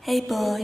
Hey boy.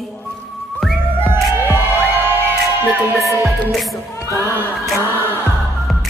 Make 'em whistle like a missile. Bah, bah.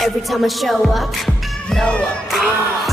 Every time I show up, blow up. Ah.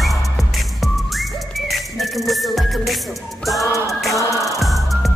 Make 'em whistle like a missile. Bah, bah.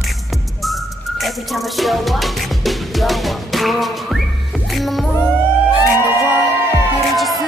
Every time I show up, blow up. Ah. I'm the moon, I'm the wall. 내리질 수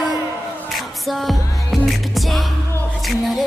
없어. 눈빛이 아직 나를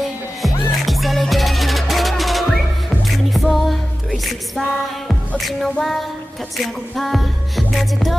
365 오직 너와? 같이 하고파 낮에도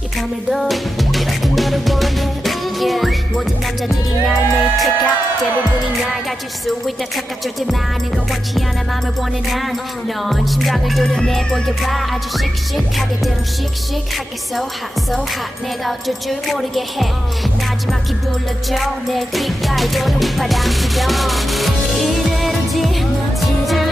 이 밤에도 이렇게 너를 원해. yeah. 모든 남자들이 날 매일 check out 대부분이 날 가질 수 있다 착각. 절대 많은 건 원치 않아. 맘을 원해 난넌 심장을 뚫어내 보여봐. 아주 씩씩하게 때론 씩씩하게 so hot so hot. 내가 어쩔 줄 모르게 해. 나지막히 불러줘. 내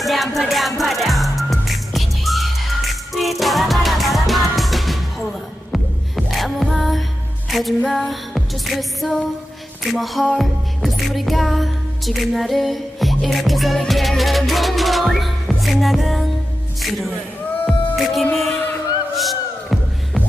휘바람 바람 바람 Can you hear that? 휘바람 바람 바람 Hold up 아무 말 하지마 Just whistle to my heart 그 소리가 지금 나를 이렇게 설레게 해 Boom boom 생각은 지루해 느낌이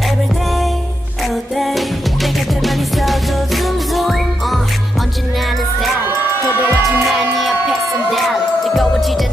Every day, all day 내 곁에만 있어도 zoom zoom uh, 언제나는 style 도도하지만 네 앞에선 달리 뜨거워지잖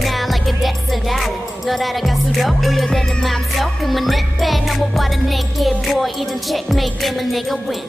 널 알아갈수록 울려대는 마음속. 그만해 빼 빠른 내게 boy. 이젠 checkmate 게임은 내가 win.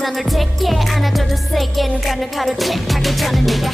난널 택해 안아줘도 세게. 누가 널 가로채. 하기 전에 내가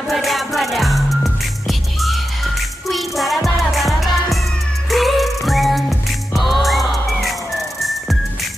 Put down, Can you hear that? We bada bada bada bada. We bum. Oh.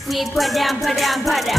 We bada bada bada.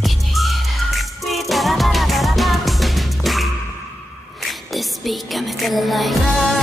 Can you hear that? We put up, put bada put bada. This beat got me feeling like.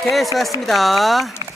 오케이, 수고하셨습니다.